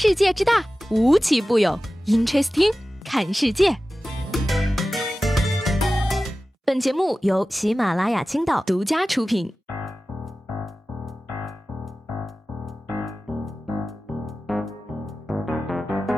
世界之大，无奇不有。Interesting，看世界。本节目由喜马拉雅青岛独家出品。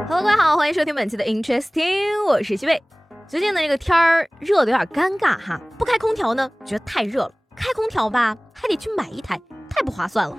Hello，各位好，欢迎收听本期的 Interesting，我是西贝。最近的这个天儿热的有点尴尬哈，不开空调呢，觉得太热了；开空调吧，还得去买一台。太不划算了，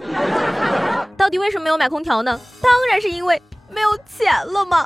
到底为什么没有买空调呢？当然是因为。没有钱了嘛？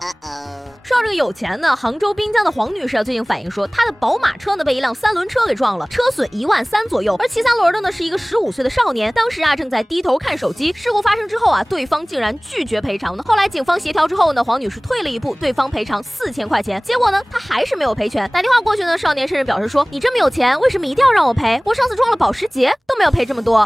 说到这个有钱呢，杭州滨江的黄女士啊最近反映说，她的宝马车呢被一辆三轮车给撞了，车损一万三左右。而骑三轮的呢是一个十五岁的少年，当时啊正在低头看手机。事故发生之后啊，对方竟然拒绝赔偿呢。后来警方协调之后呢，黄女士退了一步，对方赔偿四千块钱。结果呢，她还是没有赔全。打电话过去呢，少年甚至表示说：“你这么有钱，为什么一定要让我赔？我上次撞了保时捷都没有赔这么多。”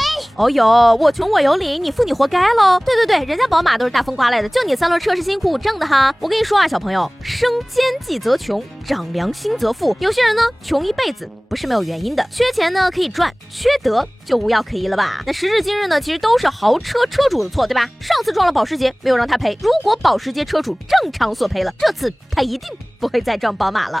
哦哟，我穷我有理，你富你活该喽。对对对，人家宝马都是大风刮来的，就你三轮。车是辛苦挣的哈，我跟你说啊，小朋友，生奸计则穷，长良心则富。有些人呢，穷一辈子不是没有原因的。缺钱呢可以赚，缺德就无药可医了吧？那时至今日呢，其实都是豪车车主的错，对吧？上次撞了保时捷，没有让他赔。如果保时捷车主正常索赔了，这次他一定不会再撞宝马了。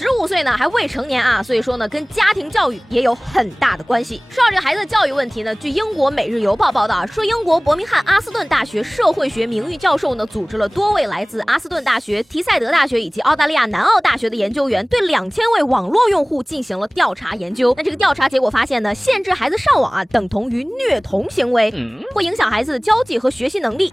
十五岁呢，还未成年啊，所以说呢，跟家庭教育也有很大的关系。说到这个孩子的教育问题呢，据英国《每日邮报》报道啊，说英国伯明翰阿斯顿大学社会学名誉教授呢，组织了多位来自阿斯顿大学、提赛德大学以及澳大利亚南澳大学的研究员，对两千位网络用户进行了调查研究。那这个调查结果发现呢，限制孩子上网啊，等同于虐童行为，会影响孩子的交际和学习能力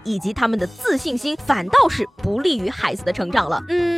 以及他们的自信心，反倒是不利于孩子的成长了。嗯，英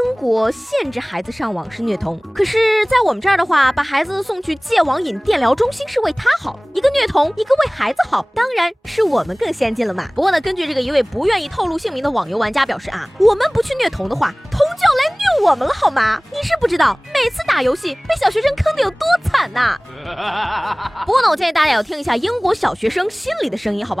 国限制孩子上。网是虐童，可是，在我们这儿的话，把孩子送去戒网瘾电疗中心是为他好，一个虐童，一个为孩子好，当然是我们更先进了嘛。不过呢，根据这个一位不愿意透露姓名的网游玩家表示啊，我们不去虐童的话，童就要来虐我们了，好吗？你是不知道，每次打游戏被小学生坑的有多惨呐。不过呢，我建议大家要听一下英国小学生心里的声音，好不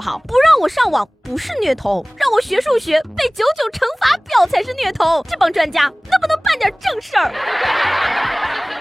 好？不让我上网不是虐童，让我学数学背九九乘法表才是虐童。这帮专家能不能办点正事儿？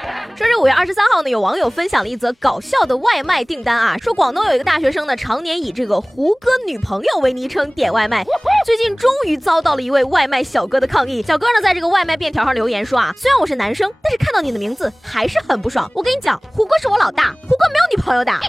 说是五月二十三号呢，有网友分享了一则搞笑的外卖订单啊，说广东有一个大学生呢，常年以这个胡歌女朋友为昵称点外卖，最近终于遭到了一位外卖小哥的抗议。小哥呢，在这个外卖便条上留言说啊，虽然我是男生，但是看到你的名字还是很不爽。我跟你讲，胡歌是我老大，胡歌没有女朋友的。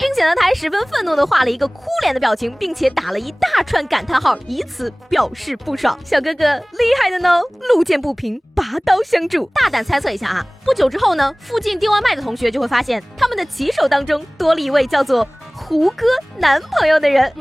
并且呢，他还十分愤怒的画了一个哭脸的表情，并且打了一大串感叹号，以此表示不爽。小哥哥厉害的呢，路见不平拔刀相助。大胆猜测一下啊，不久之后呢，附近订外卖的同学就会发现，他们的骑手当中多了一位叫做胡歌男朋友的人。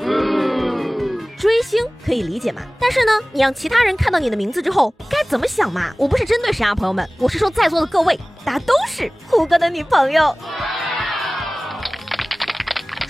追星可以理解嘛？但是呢，你让其他人看到你的名字之后该怎么想嘛？我不是针对谁啊，朋友们，我是说在座的各位，大家都是胡歌的女朋友。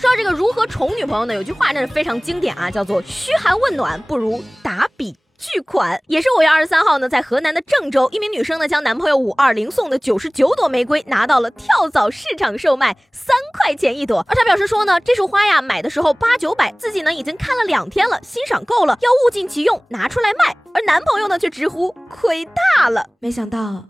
说到这个如何宠女朋友呢？有句话真是非常经典啊，叫做嘘寒问暖不如打笔巨款。也是五月二十三号呢，在河南的郑州，一名女生呢将男朋友五二零送的九十九朵玫瑰拿到了跳蚤市场售卖，三块钱一朵。而她表示说呢，这束花呀买的时候八九百，自己呢已经看了两天了，欣赏够了，要物尽其用拿出来卖。而男朋友呢却直呼亏大了，没想到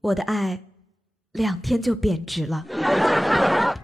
我的爱两天就贬值了。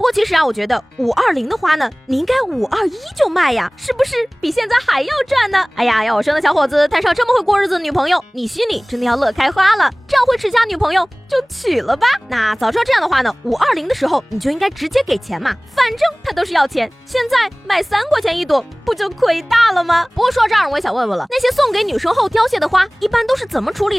不过其实啊，我觉得五二零的花呢，你应该五二一就卖呀，是不是比现在还要赚呢？哎呀，要我生的小伙子摊上这么会过日子的女朋友，你心里真的要乐开花了。这样会持家女朋友就娶了吧。那早知道这样的话呢，五二零的时候你就应该直接给钱嘛，反正他都是要钱。现在卖三块钱一朵，不就亏大了吗？不过说到这儿，我也想问问了，那些送给女生后凋谢的花，一般都是怎么处理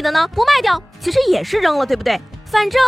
的呢？不卖掉，其实也是扔了，对不对？反正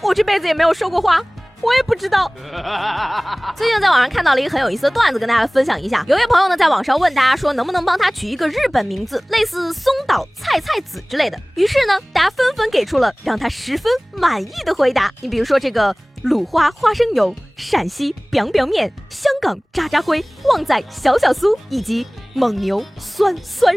我这辈子也没有收过花。我也不知道。最近在网上看到了一个很有意思的段子，跟大家分享一下。有位朋友呢在网上问大家说，能不能帮他取一个日本名字，类似松岛菜菜子之类的。于是呢，大家纷纷给出了让他十分满意的回答。你比如说这个鲁花花生油、陕西 biang biang 面、香港渣渣辉、旺仔小小酥以及蒙牛酸酸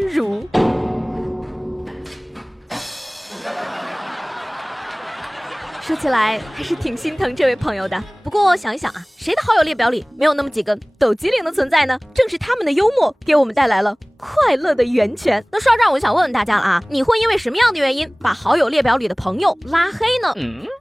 乳。说起来还是挺心疼这位朋友的。不过想一想啊，谁的好友列表里没有那么几个抖机灵的存在呢？正是他们的幽默给我们带来了快乐的源泉。那说到这儿，我就想问问大家了啊，你会因为什么样的原因把好友列表里的朋友拉黑呢？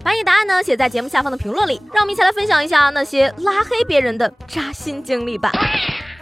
把你答案呢写在节目下方的评论里，让我们一起来分享一下那些拉黑别人的扎心经历吧。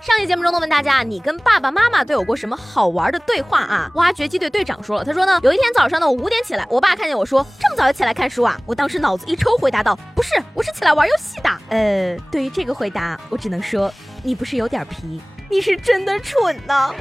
上期节目中呢，问大家你跟爸爸妈妈都有过什么好玩的对话啊？挖掘机队队长说了，他说呢，有一天早上呢，我五点起来，我爸看见我说这么早就起来看书啊，我当时脑子一抽，回答道，不是，我是起来玩游戏的。呃，对于这个回答，我只能说你不是有点皮，你是真的蠢呢。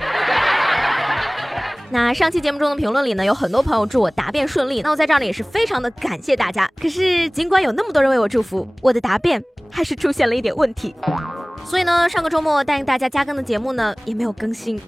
那上期节目中的评论里呢，有很多朋友祝我答辩顺利，那我在这儿呢也是非常的感谢大家。可是尽管有那么多人为我祝福，我的答辩还是出现了一点问题。所以呢，上个周末答应大家加更的节目呢，也没有更新。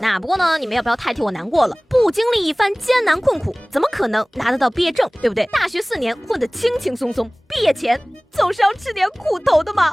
那不过呢，你们也不要太替我难过了。不经历一番艰难困苦，怎么可能拿得到毕业证，对不对？大学四年混得轻轻松松，毕业前总是要吃点苦头的嘛。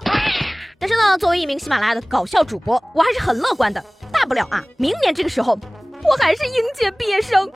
但是呢，作为一名喜马拉雅的搞笑主播，我还是很乐观的。大不了啊，明年这个时候。我还是应届毕业生。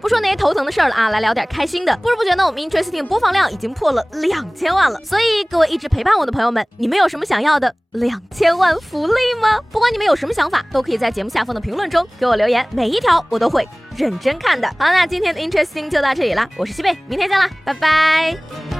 不说那些头疼的事儿了啊，来聊点开心的。不知不觉呢，我们 Interesting 播放量已经破了两千万了。所以各位一直陪伴我的朋友们，你们有什么想要的两千万福利吗？不管你们有什么想法，都可以在节目下方的评论中给我留言，每一条我都会认真看的。好，那今天的 Interesting 就到这里啦，我是西贝，明天见啦，拜拜。